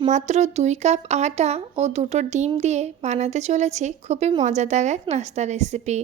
মাত্র দুই কাপ আটা ও দুটো ডিম দিয়ে বানাতে চলেছি খুবই মজাদার এক নাস্তা রেসিপি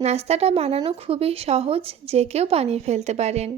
নাস্তাটা বানানো খুবই সহজ, যে কেউ বানিয়ে ফেলতে পারেন।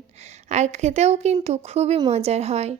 আর খেতেও কিন্তু খুবই মজার হয়।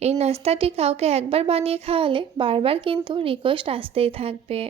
এই নাস্তাটি কাউকে একবার বানিয়ে খাওয়ালে বারবার কিন্তু রিকোয়েস্ট আসতেই থাকবে।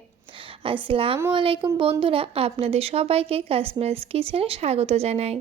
আসসালামু আলাইকুম বন্ধুরা, আপনাদের সবাইকে কাশ্মীরাস কিচেনে স্বাগত জানাই।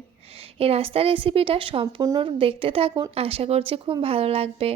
এই নাস্তা রেসিপিটা সম্পূর্ণ দেখতে থাকুন, আশা করছি খুব ভালো লাগবে।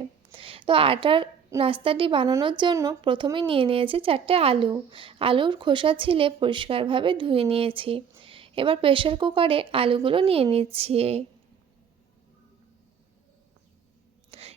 তো আটার নাস্তাটি বানানোর জন্য প্রথমে নিয়ে নিয়েছি চারটে আলু। আলুর খোসা ছিলে পরিষ্কারভাবে ধুয়ে নিয়েছি। এবার প্রেশার কুকারে আলুগুলো নিয়ে নিচ্ছি।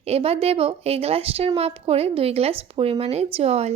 এবার দেব এই গ্লাসটার মাপ করে দুই গ্লাস পরিমাণে জল।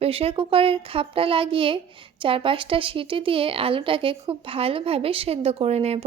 প্রেশার কুকারের খাপটা লাগিয়ে চার পাঁচটা সিটি দিয়ে আলুটাকে খুব ভালোভাবে সেদ্ধ করে নেব।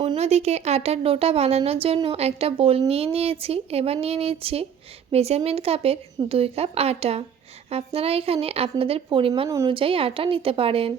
অন্যদিকে আটার ডোটা বানানোর জন্য একটা বোল নিয়ে নিয়েছি। এবার নিয়ে নিচ্ছি মেজারমেন্ট কাপের দুই কাপ আটা। আপনারা এখানে আপনাদের পরিমাণ অনুযায়ী আটা নিতে পারেন।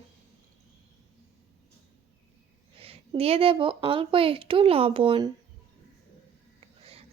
দিয়ে দেব অল্প একটু লবণ।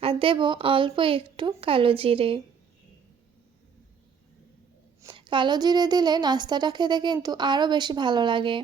আর দেব অল্প একটু কালো জিরে। কালো জিরে দিলে নাস্তাটা খেতে কিন্তু আরও বেশি ভালো লাগে।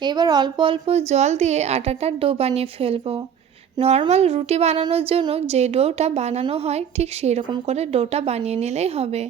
এবার অল্প অল্প জল দিয়ে আটাটার ডো বানিয়ে ফেলব। নর্মাল রুটি বানানোর জন্য যে ডোটা বানানো হয়, ঠিক সেই রকম করে ডোটা বানিয়ে নিলেই হবে।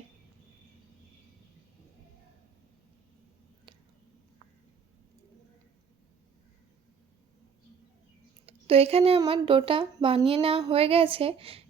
তো এখানে আমার ডোটা বানিয়ে নেওয়া হয়ে গেছে।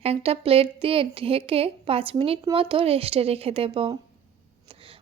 একটা প্লেট দিয়ে ঢেকে পাঁচ মিনিট মতো রেস্টে রেখে দেব।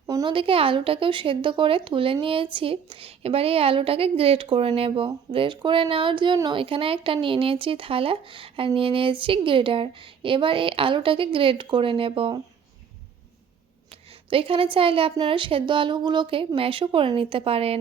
অন্যদিকে আলুটাকেও সেদ্ধ করে তুলে নিয়েছি। এবার এই আলুটাকে গ্রেট করে নেব। গ্রেট করে নেওয়ার জন্য এখানে একটা নিয়ে নিয়েছি থালা আর নিয়ে নিয়েছি গ্রেটার। এবার এই আলুটাকে গ্রেট করে নেব। তো এখানে চাইলে আপনারা সেদ্ধ আলুগুলোকে ম্যাশও করে নিতে পারেন।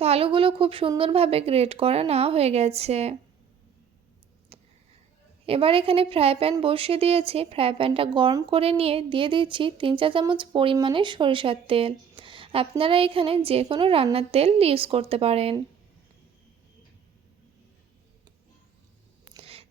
তো আলুগুলো খুব সুন্দরভাবে গ্রেট করে নেওয়া হয়ে গেছে। এবার এখানে ফ্রাই প্যান বসিয়ে দিয়েছি। ফ্রাই প্যানটা গরম করে নিয়ে দিয়ে দিচ্ছি তিন চা চামচ পরিমাণে সরিষার তেল। আপনারা এখানে যে কোনো রান্নার তেল ইউজ করতে পারেন।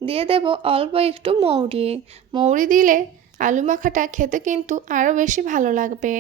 দিয়ে দেব অল্প একটু মৌরি। মৌরি দিলে আলু মাখাটা খেতে কিন্তু আরও বেশি ভালো লাগবে।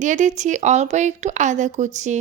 দিয়ে দিচ্ছি অল্প একটু আদা কুচি।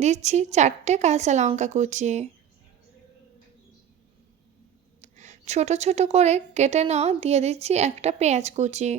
দিচ্ছি চারটে কাঁচা লঙ্কা কুচি। ছোট ছোট করে কেটে নেওয়া দিয়ে দিচ্ছি একটা পেঁয়াজ কুচি।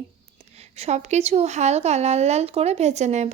সব কিছু হালকা লাল লাল করে ভেজে নেব।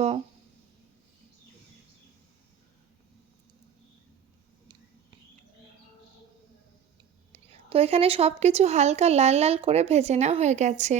তো এখানে সব কিছু হালকা লাল লাল করে ভেজে নেওয়া হয়ে গেছে।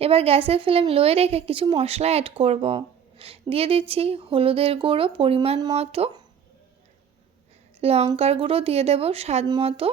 এবার গ্যাসের ফ্লেম লোয়ে রেখে কিছু মশলা অ্যাড করব। দিয়ে দিচ্ছি হলুদের গুঁড়ো পরিমাণ মতো। লঙ্কার গুঁড়ো দিয়ে দেব স্বাদ মতো।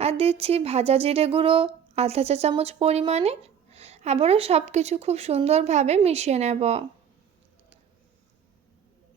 আর দিচ্ছি ভাজা জিরে গুঁড়ো, আধা চা চামচ পরিমাণে। আবারও সব কিছু খুব সুন্দরভাবে মিশিয়ে নেব।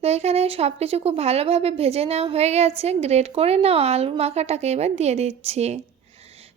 তো এখানে সব কিছু খুব ভালোভাবে ভেজে নেওয়া হয়ে গেছে। গ্রেট করে নাও আলু মাখাটাকে এবার দিয়ে দিচ্ছি।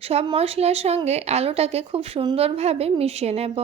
সব মশলার সঙ্গে আলুটাকে খুব সুন্দরভাবে মিশিয়ে নেব।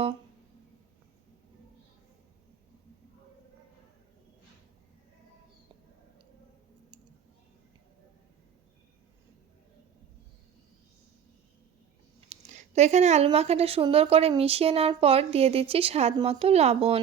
তো এখানে আলু মাখাটা সুন্দর করে মিশিয়ে নেওয়ার পর দিয়ে দিচ্ছি স্বাদ মতো লবণ।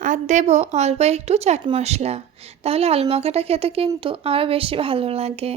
আর দেব অল্প একটু চাট মশলা। তাহলে আলু মাখাটা খেতে কিন্তু আরও বেশি ভালো লাগে।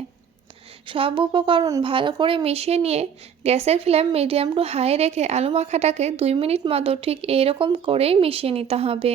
সব উপকরণ ভালো করে মিশিয়ে নিয়ে গ্যাসের ফ্লেম মিডিয়াম টু হাই রেখে আলু মাখাটাকে দুই মিনিট মতো ঠিক এইরকম করেই মিশিয়ে নিতে হবে।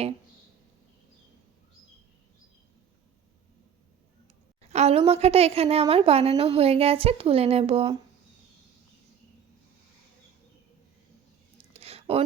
আলু মাখাটা এখানে আমার বানানো হয়ে গেছে, তুলে নেব।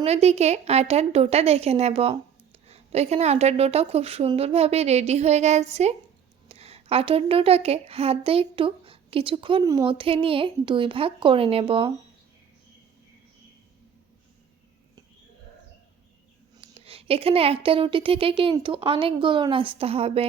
অন্যদিকে আটার ডোটা দেখে নেব। তো এখানে আটার ডোটাও খুব সুন্দরভাবে রেডি হয়ে গেছে। আটার ডোটাকে হাত দিয়ে একটু কিছুক্ষণ মথে নিয়ে দুই ভাগ করে নেব। এখানে একটা রুটি থেকে কিন্তু অনেকগুলো নাস্তা হবে।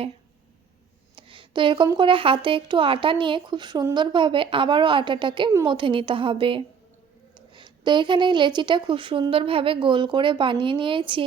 তো এরকম করে হাতে একটু আটা নিয়ে খুব সুন্দরভাবে আবারও আটাটাকে মথে নিতে হবে। তো এখানে লেচিটা খুব সুন্দরভাবে গোল করে বানিয়ে নিয়েছি।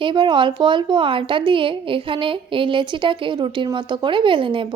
এবার অল্প অল্প আটা দিয়ে এখানে এই লেচিটাকে রুটির মতো করে বেলে নেব।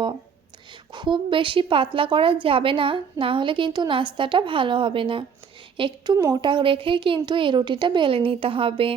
খুব বেশি পাতলা করা যাবে না না হলে কিন্তু নাস্তাটা ভালো হবে না। একটু মোটা রেখেই কিন্তু এই রুটিটা বেলে নিতে হবে।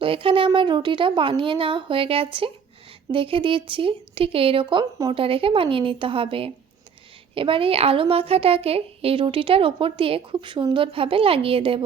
তো এখানে আমার রুটিটা বানিয়ে নেওয়া হয়ে গেছে। দেখে দিচ্ছি, ঠিক এইরকম মোটা রেখে বানিয়ে নিতে হবে। এবার এই আলু মাখাটাকে এই রুটিটার ওপর দিয়ে খুব সুন্দরভাবে লাগিয়ে দেব।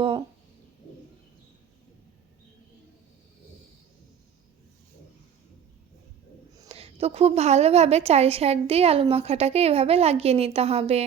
তো খুব ভালোভাবে চারি সাইড দিয়ে আলু মাখাটাকে এভাবে লাগিয়ে নিতে হবে।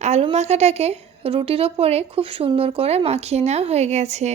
আলু মাখাটাকে রুটির ওপরে খুব সুন্দর করে মাখিয়ে নেওয়া হয়ে গেছে।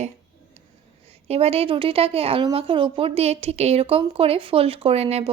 এবার এই রুটিটাকে আলু মাখার উপর দিয়ে ঠিক এইরকম করে ফোল্ড করে নেব।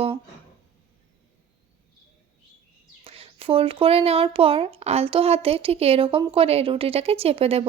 ফোল্ড করে নেওয়ার পর আলতো হাতে ঠিক এরকম করে রুটিটাকে চেপে দেব,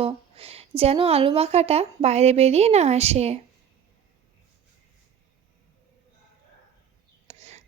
যেন আলু মাখাটা বাইরে বেরিয়ে না আসে।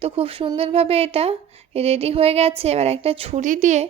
তো খুব সুন্দরভাবে এটা রেডি হয়ে গেছে। এবার একটা ছুরি দিয়ে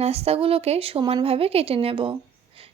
নাস্তাগুলোকে সমানভাবে কেটে নেব।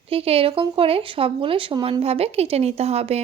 ঠিক এরকম করে সবগুলো সমানভাবে কেটে নিতে হবে।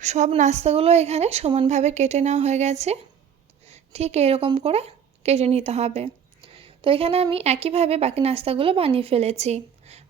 সব নাস্তাগুলো এখানে সমানভাবে কেটে নেওয়া হয়ে গেছে। ঠিক এরকম করে কেটে নিতে হবে। তো এখানে আমি একইভাবে বাকি নাস্তাগুলো বানিয়ে ফেলেছি।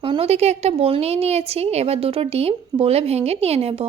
অন্যদিকে একটা বোল নিয়ে নিয়েছি, এবার দুটো ডিম বলে ভেঙে নিয়ে নেব।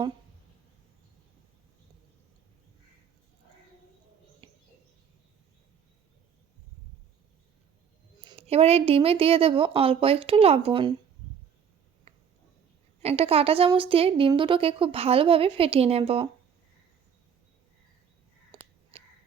এবার এই ডিমে দিয়ে দেব অল্প একটু লবণ। একটা কাঁটা চামচ দিয়ে ডিম দুটোকে খুব ভালোভাবে ফেটিয়ে নেব।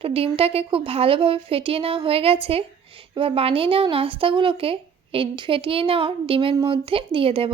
তো ডিমটাকে খুব ভালোভাবে ফেটিয়ে নেওয়া হয়ে গেছে। এবার বানিয়ে নেওয়া নাস্তাগুলোকে এই ফেটিয়ে নেওয়া ডিমের মধ্যে দিয়ে দেব।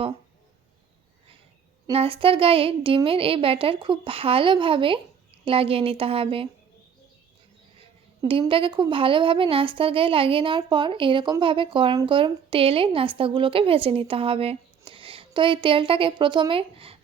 নাস্তার গায়ে ডিমের এই ব্যাটার খুব ভালোভাবে লাগিয়ে নিতে হবে। ডিমটাকে খুব ভালোভাবে নাস্তার গায়ে লাগিয়ে নেওয়ার পর এরকমভাবে গরম গরম তেলে নাস্তাগুলোকে ভেজে নিতে হবে। তো এই তেলটাকে প্রথমে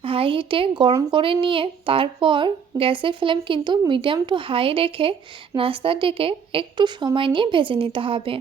হাই হিটে গরম করে নিয়ে তারপর গ্যাসের ফ্লেম কিন্তু মিডিয়াম টু হাই রেখে নাস্তাটিকে একটু সময় নিয়ে ভেজে নিতে হবে।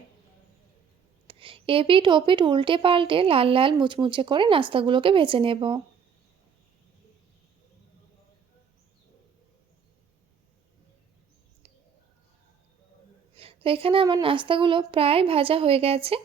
এপিট ওপিট উল্টে পাল্টে লাল লাল মুচমুচে করে নাস্তাগুলোকে ভেজে নেব। তো এখানে আমার নাস্তাগুলো প্রায় ভাজা হয়ে গেছে।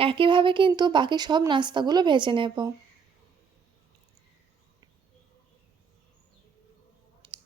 একইভাবে কিন্তু বাকি সব নাস্তাগুলো ভেজে নেব।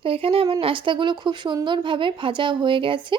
তো এখানে আমার নাস্তাগুলো খুব সুন্দরভাবে ভাজা হয়ে গেছে,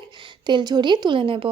তেল ঝরিয়ে তুলে নেব।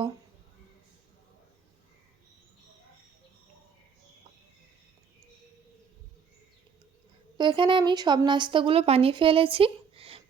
তো এখানে আমি সব নাস্তাগুলো বানিয়ে ফেলেছি।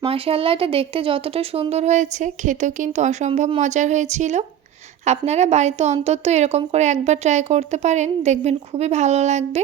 মাসাল্লা এটা দেখতে যতটা সুন্দর হয়েছে, খেতেও কিন্তু অসম্ভব মজার হয়েছিল। আপনারা বাড়িতে অন্তত এরকম করে একবার ট্রাই করতে পারেন, দেখবেন খুবই ভালো লাগবে।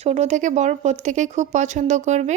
ছোট থেকে বড় প্রত্যেকেই খুব পছন্দ করবে।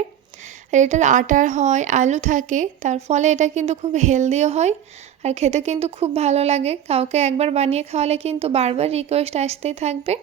আর এটার আটার হয়, আলু থাকে, তার ফলে এটা কিন্তু খুব হেলদিও হয় আর খেতে কিন্তু খুব ভালো লাগে। কাউকে একবার বানিয়ে খাওয়ালে কিন্তু বারবার রিকোয়েস্ট আসতেই থাকবে।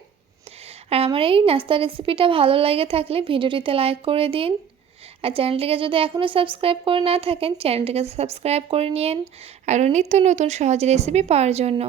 আর আমার এই নাস্তা রেসিপিটা ভালো লাগে থাকলে ভিডিওটিতে লাইক করে দিন। আর চ্যানেলটিকে যদি এখনও সাবস্ক্রাইব করে না থাকেন, চ্যানেলটিকে সাবস্ক্রাইব করে নিন আরও নিত্য নতুন সহজ রেসিপি পাওয়ার জন্য।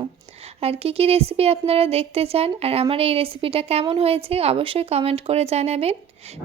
আর কি কি রেসিপি আপনারা দেখতে চান আর আমার এই রেসিপিটা কেমন হয়েছে অবশ্যই কমেন্ট করে জানাবেন।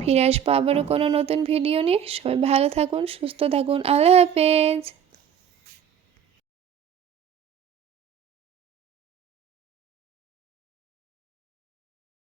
ফিরে আসব আবারও কোনো নতুন ভিডিও নিয়ে। সবাই ভালো থাকুন, সুস্থ থাকুন। আল্লাহ হাফেজ।